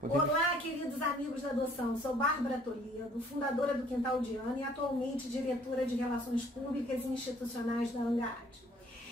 Olá, queridos amigos da adoção. Sou Bárbara Toledo, fundadora do Quintal Diana e atualmente diretora de Relações Públicas e Institucionais da ANGAD.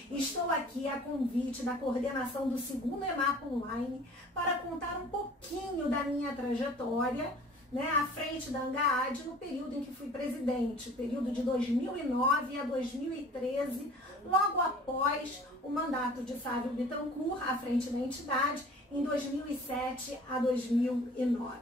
Estou aqui a convite da coordenação do segundo ENAP Online para contar um pouquinho da minha trajetória né, à frente da ANGAD no período em que fui presidente, período de 2009 a 2013, logo após o mandato de Sávio Bittencourt à frente da entidade, em 2007 a 2009.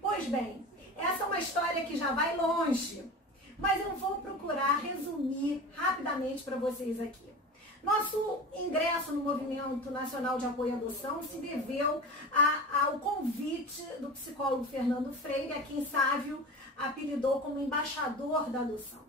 Pois bem, essa é uma história que já vai longe, mas eu vou procurar resumir rapidamente para vocês aqui. Nosso ingresso no Movimento Nacional de Apoio à Adoção se deveu a, ao convite do psicólogo Fernando Freire, a quem Sávio apelidou como embaixador da adoção.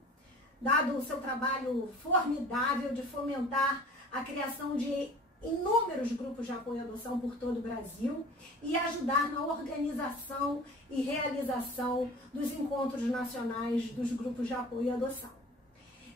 Dado o seu trabalho formidável de fomentar a criação de inúmeros grupos de apoio à adoção por todo o Brasil e ajudar na organização e realização dos encontros nacionais dos grupos de apoio à adoção.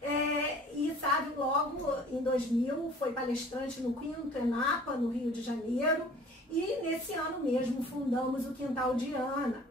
É, e sabe, logo em 2000 foi palestrante no Quinto Enapa, no Rio de Janeiro, e nesse ano mesmo fundamos o Quintal de Ana.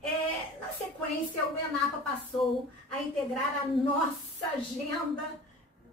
É, na sequência, o Enapa passou a integrar a nossa agenda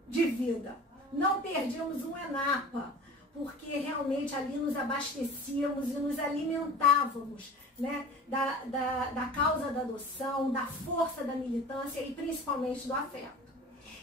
de vida. Não perdíamos um Enapa, porque realmente ali nos abastecíamos e nos alimentávamos né, da, da, da causa da adoção, da força da militância e principalmente do afeto.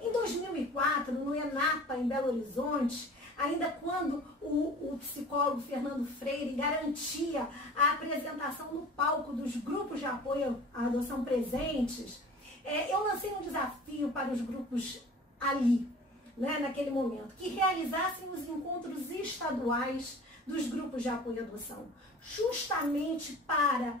Em 2004, no ENAPA, em Belo Horizonte, ainda quando o, o, psicólogo Fernando Freire garantia a apresentação no palco dos grupos de apoio à adoção presentes, é, eu lancei um desafio para os grupos ali, né, naquele momento, que realizassem os encontros estaduais dos grupos de apoio à adoção, justamente para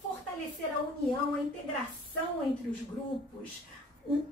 fortalecer a união, a integração entre os grupos,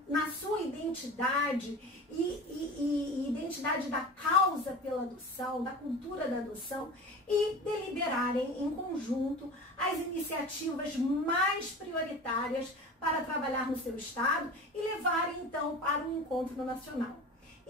na sua identidade e, e, e, identidade da causa pela adoção, da cultura da adoção e deliberarem em conjunto as iniciativas mais prioritárias para trabalhar no seu estado e levarem então para um encontro nacional.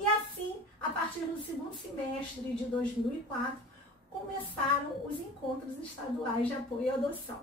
E assim, a partir do segundo semestre de 2004, começaram os encontros estaduais de apoio à adoção.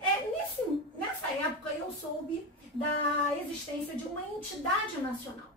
É, nesse, nessa época eu soube da existência de uma entidade nacional,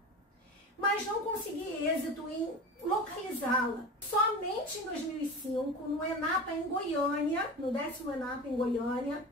mas não consegui êxito em localizá-la. Somente em 2005, no ENAPA em Goiânia, no décimo ENAPA em Goiânia,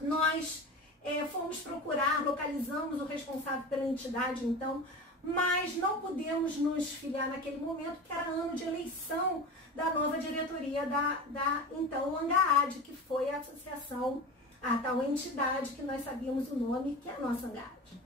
nós é, fomos procurar, localizamos o responsável pela entidade, então, mas não pudemos nos filiar naquele momento, que era ano de eleição da nova diretoria da, da então ANGAAD, que foi a associação, a tal entidade que nós sabíamos o nome, que é a nossa ANGAAD.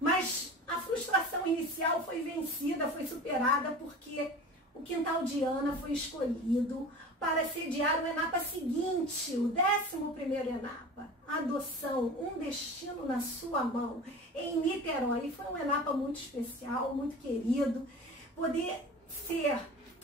Mas a frustração inicial foi vencida, foi superada, porque o Quintal de Ana foi escolhido para sediar o ENAPA seguinte, o 11º ENAPA, Adoção, um destino na sua mão, em Niterói. E foi um ENAPA muito especial, muito querido. Poder ser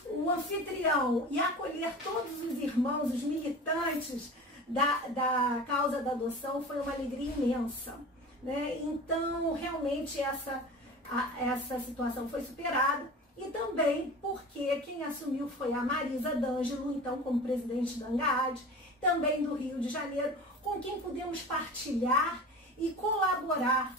o anfitrião e acolher todos os irmãos, os militantes da, da causa da adoção foi uma alegria imensa. Né? Então, realmente, essa, a, essa situação foi superada e também porque quem assumiu foi a Marisa D'Angelo, então como presidente da ANGAD, também do Rio de Janeiro, com quem pudemos partilhar e colaborar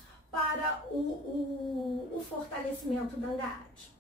para o, o, o fortalecimento da ANGAD.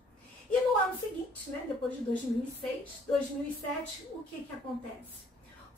E no ano seguinte, né, depois de 2006, 2007, o que, que acontece?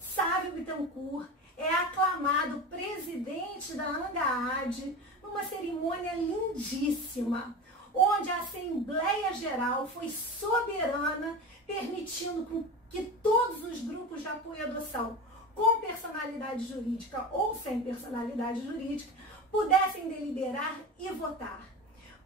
Sávio Bittencourt é aclamado presidente da ANGAD numa cerimônia lindíssima, onde a Assembleia Geral foi soberana, permitindo que todos os grupos de apoio à adoção, com personalidade jurídica ou sem personalidade jurídica, pudessem deliberar e votar.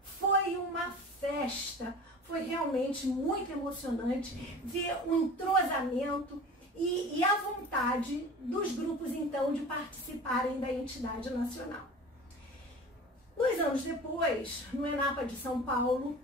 Foi uma festa, foi realmente muito emocionante ver o entrosamento e, e a vontade dos grupos, então, de participarem da entidade nacional. Dois anos depois, no Enapa de São Paulo,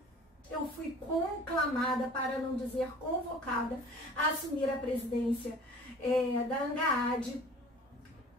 eu fui conclamada, para não dizer convocada, a assumir a presidência é, da ANGAAD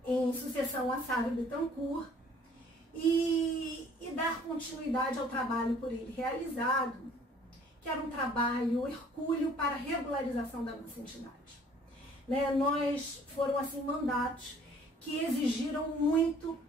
em sucessão a Sábio Betancourt e, e dar continuidade ao trabalho por ele realizado, que era um trabalho hercúleo para a regularização da nossa entidade. né, nós foram assim mandatos que exigiram muito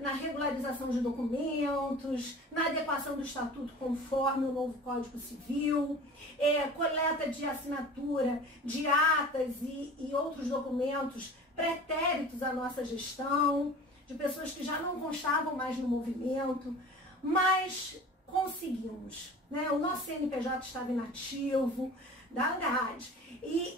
na regularização de documentos, na adequação do estatuto conforme o novo Código Civil, é, coleta de assinatura de atas e, e outros documentos pretéritos à nossa gestão, de pessoas que já não constavam mais no movimento, mas conseguimos. Né? O nosso CNPJ estava inativo, da ANGAD. E,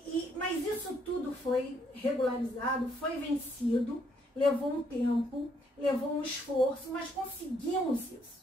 e, mas isso tudo foi regularizado, foi vencido, levou um tempo, levou um esforço, mas conseguimos isso.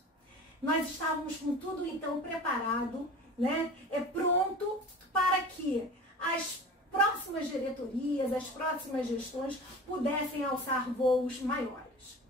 Nós estávamos com tudo então preparado, né? É pronto para que as próximas diretorias, as próximas gestões pudessem alçar voos maiores.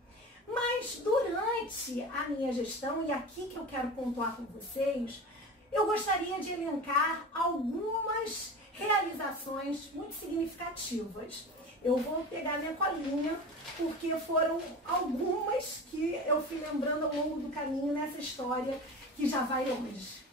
Mas durante a minha gestão, e aqui que eu quero pontuar com vocês, eu gostaria de elencar algumas realizações muito significativas. Eu vou pegar minha colinha, porque foram algumas que eu fui lembrando ao longo do caminho nessa história que já vai longe.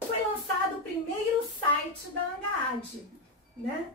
Foi lançado o primeiro site da Angaad, né?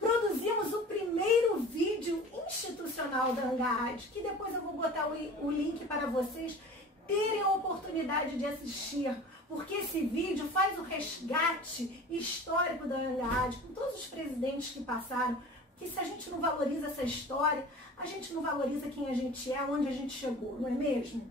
Produzimos o primeiro vídeo institucional da Angaad, que depois eu vou botar o link para vocês terem a oportunidade de assistir, porque esse vídeo faz o resgate histórico da Angaad, com todos os presidentes que passaram, que se a gente não valoriza essa história, a gente não valoriza quem a gente é, onde a gente chegou, não é mesmo?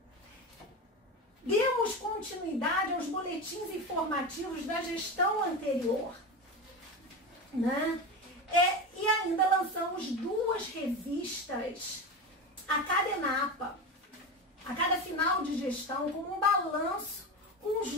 Demos continuidade aos boletins informativos da gestão anterior. Né? É, e ainda lançamos duas revistas a cada etapa, a cada final de gestão, como um balanço com os,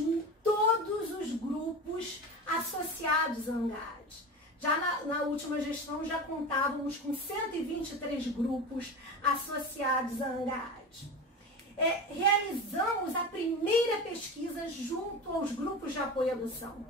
todos os grupos associados a Angad. Na, última gestão já contávamos com 123 grupos associados a Angad. É, realizamos a primeira pesquisa junto aos grupos de apoio à adoção,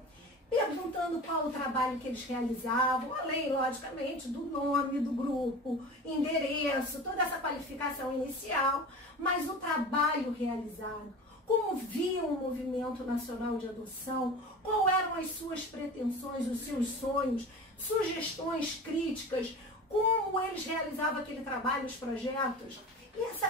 perguntando qual o trabalho que eles realizavam, além, logicamente, do nome do grupo, endereço, toda essa qualificação inicial, mas o trabalho realizado como viam o movimento nacional de adoção, qual eram as suas pretensões, os seus sonhos, sugestões críticas, como eles realizavam aquele trabalho, os projetos. E essa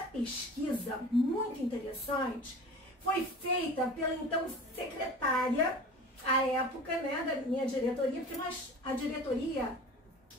pesquisa, muito interessante, foi feita pela então secretária, à época, né, da minha diretoria, porque nós, a diretoria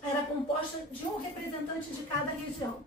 era composta de um representante de cada região.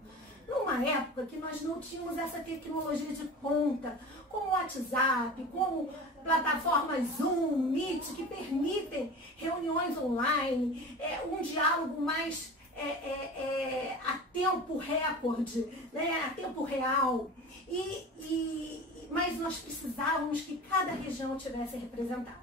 Numa época que nós não tínhamos essa tecnologia de ponta, como o WhatsApp, como plataformas Zoom, Meet, que permitem reuniões online, é, um diálogo mais é, é, é, a tempo recorde, né, a tempo real. E, e, mas nós precisávamos que cada região tivesse representada.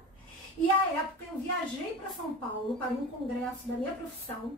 E à época eu viajei para São Paulo para um congresso da minha profissão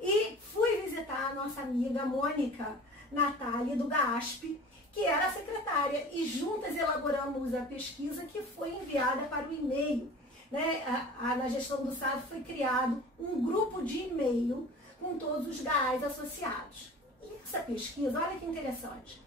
e fui visitar a nossa amiga Mônica Natália do GASP, que era a secretária, e juntas elaboramos a pesquisa que foi enviada para o e-mail. Né? A, a, na gestão do SAD foi criado um grupo de e-mail com todos os GAs associados. E essa pesquisa, olha que interessante,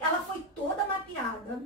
ela foi toda mapeada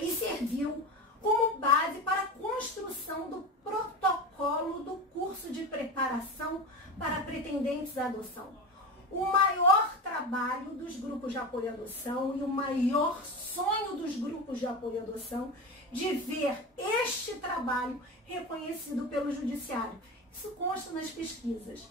e serviu como base para a construção do protocolo do curso de preparação para pretendentes à adoção o maior trabalho dos grupos de apoio à adoção e o maior sonho dos grupos de apoio à adoção de ver este trabalho reconhecido pelo judiciário. Isso consta nas pesquisas.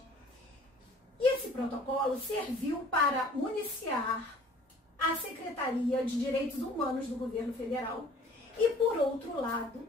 E esse protocolo serviu para municiar a Secretaria de Direitos Humanos do governo federal e, por outro lado,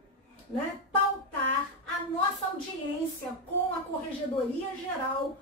né, pautar a nossa audiência com a Corregedoria Geral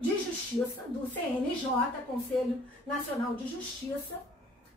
de Justiça, do CNJ, Conselho Nacional de Justiça,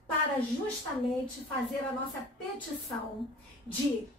para justamente fazer a nossa petição de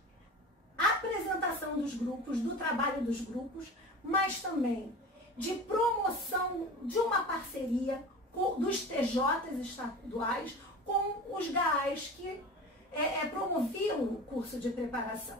apresentação dos grupos, do trabalho dos grupos, mas também de promoção de uma parceria dos TJs estaduais com os GAAs que é, é, promoviam o curso de preparação.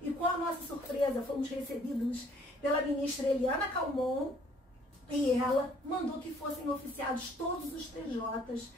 E com a nossa surpresa, fomos recebidos pela ministra Eliana Calmon, e ela mandou que fossem oficiados todos os TJs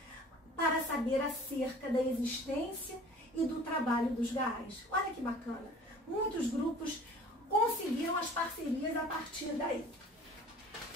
para saber acerca da existência e do trabalho dos GAs. Olha que bacana. Muitos grupos conseguiram as parcerias a partir daí.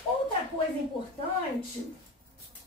Outra coisa importante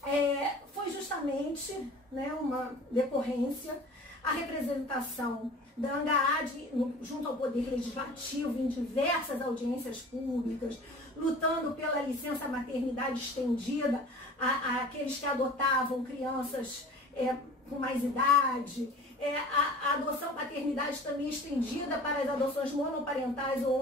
é, foi justamente né, uma decorrência a representação da ANGAAD junto ao Poder Legislativo em diversas audiências públicas, lutando pela licença maternidade estendida a, àqueles que adotavam crianças é, com mais idade, é, a, a, adoção paternidade também estendida para as adoções monoparentais ou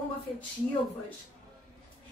homoafetivas,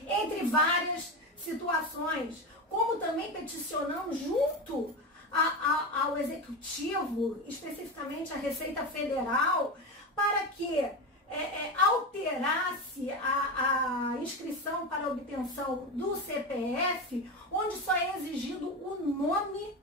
entre várias situações, como também peticionamos junto a, a, ao Executivo, especificamente a Receita Federal, para que é, é, alterasse a, a, inscrição para obtenção do CPF, onde só é exigido o nome,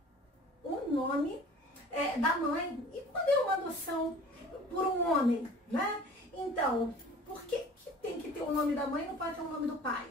o nome é, da mãe. E quando é uma adoção por um homem, né? Então, por que, que tem que ter o nome da mãe e não pode ter o nome do pai?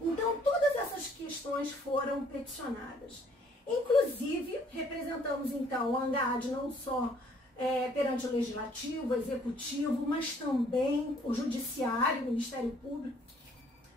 Então, todas essas questões foram peticionadas. Inclusive, representamos então o ANGAD não só é, perante o Legislativo, o Executivo, mas também o Judiciário, o Ministério Público,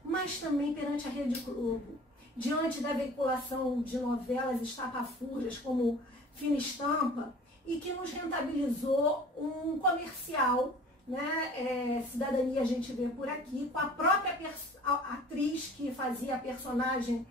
mas também perante a Rede Globo. Diante da veiculação de novelas estapafúrdias como Fina Estampa, e que nos rentabilizou um comercial, né? É, Cidadania a gente vê por aqui, com a própria atriz que fazia a personagem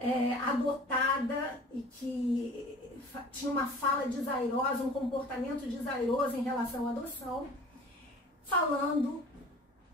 é, adotada e que tinha uma fala desairosa, um comportamento desairoso em relação à adoção, falando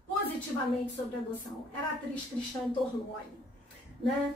positivamente sobre a adoção. Era a atriz Cristiane Torlone. Né?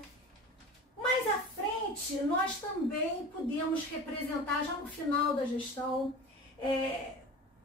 Mais à frente, nós também podemos representar, já no final da gestão, é,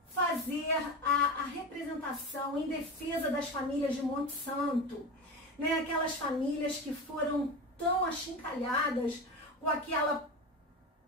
fazer a, a, representação em defesa das famílias de Monte Santo, né? aquelas famílias que foram tão achincalhadas com aquela,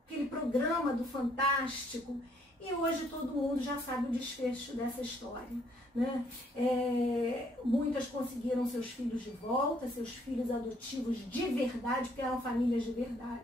aquele programa do Fantástico. E hoje todo mundo já sabe o desfecho dessa história. Né? É, muitas conseguiram seus filhos de volta, seus filhos adotivos de verdade, porque eram famílias de verdade.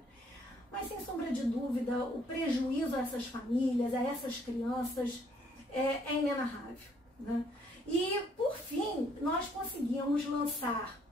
Mas sem sombra de dúvida, o prejuízo a essas famílias, a essas crianças, é, é inenarrável. Né? E, por fim, nós conseguimos lançar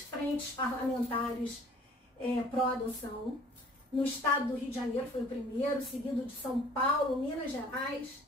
frentes parlamentares é, pró-adoção. No estado do Rio de Janeiro foi o primeiro, seguido de São Paulo, Minas Gerais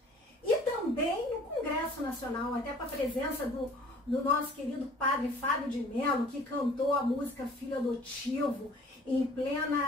e também no Congresso Nacional, até com a presença do, do nosso querido padre Fábio de Mello, que cantou a música Filho Adotivo em plena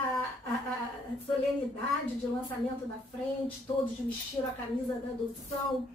a, a solenidade de lançamento da frente, todos vestiram a camisa da adoção,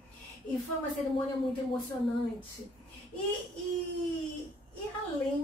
e foi uma cerimônia muito emocionante. E, e, e além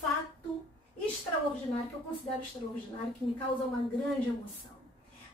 fato extraordinário, que eu considero extraordinário, que me causa uma grande emoção.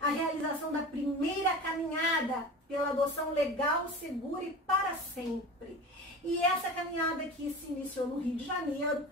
A realização da primeira caminhada pela adoção legal, segura e para sempre. E essa caminhada que se iniciou no Rio de Janeiro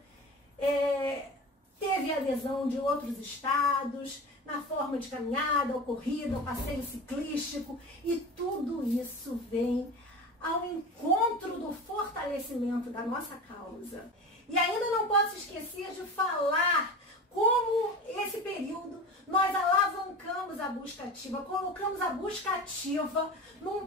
é, teve adesão de outros estados, na forma de caminhada, ou corrida, ou passeio ciclístico, e tudo isso vem ao encontro do fortalecimento da nossa causa. E ainda não posso esquecer de falar como esse período nós alavancamos a busca ativa, colocamos a busca ativa num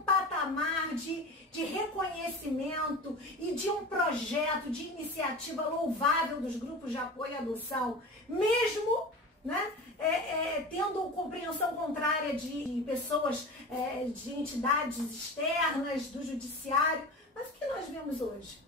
patamar de, de reconhecimento e de um projeto de iniciativa louvável dos grupos de apoio à adoção, mesmo né, é, é, tendo compreensão contrária de pessoas, é, de entidades externas, do judiciário. Mas o que nós vemos hoje?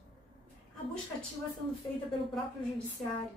A busca ativa sendo feita pelo próprio judiciário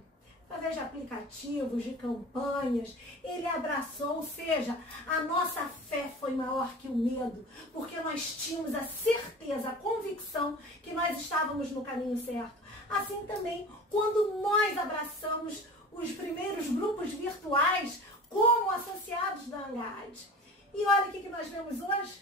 através de aplicativos, de campanhas, ele abraçou, ou seja, a nossa fé foi maior que o medo, porque nós tínhamos a certeza, a convicção que nós estávamos no caminho certo. Assim também, quando nós abraçamos os primeiros grupos virtuais como associados da ANGAD. E olha o que nós vemos hoje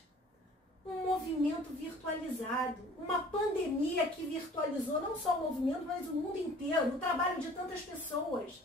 um movimento virtualizado, uma pandemia que virtualizou não só o movimento, mas o mundo inteiro, o trabalho de tantas pessoas.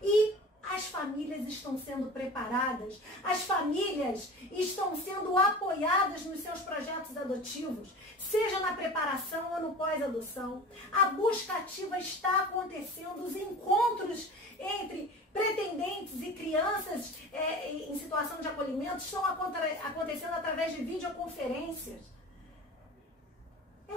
E as famílias estão sendo preparadas, as famílias estão sendo apoiadas nos seus projetos adotivos, seja na preparação ou no pós-adoção. A busca ativa está acontecendo, os encontros entre pretendentes e crianças é, em situação de acolhimento estão acontecendo através de videoconferências.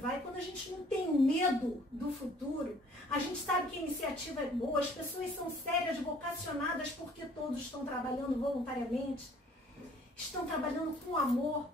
vai, quando a gente não tem medo do futuro, a gente sabe que a iniciativa é boa, as pessoas são sérias, vocacionadas, porque todos estão trabalhando voluntariamente, estão trabalhando com amor,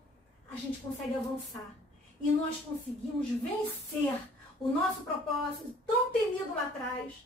a gente consegue avançar. E nós conseguimos vencer o nosso propósito tão temido lá atrás.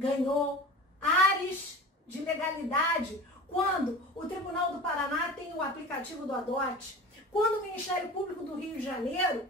Ganhou ares de legalidade quando o Tribunal do Paraná tem o aplicativo do ADOT, quando o Ministério Público do Rio de Janeiro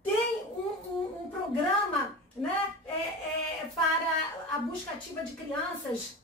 tem um, um, um programa né, é, é, para a busca ativa de crianças,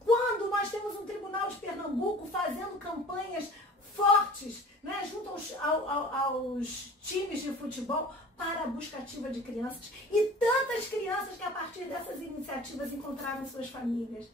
quando nós temos um Tribunal de Pernambuco fazendo campanhas fortes né, junto aos, ao, aos times de futebol para a busca ativa de crianças. E tantas crianças que a partir dessas iniciativas encontraram suas famílias.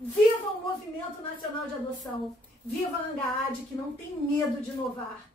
Viva o Movimento Nacional de Adoção. Viva a Angaad, que não tem medo de inovar.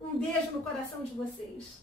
Um beijo no coração de vocês.